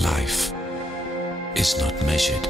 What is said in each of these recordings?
Life is not measured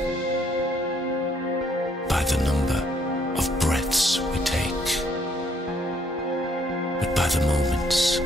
by the number of breaths we take, but by the moments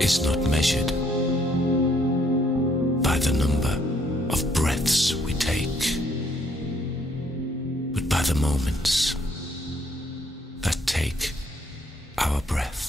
is not measured by the number of breaths we take, but by the moments that take our breath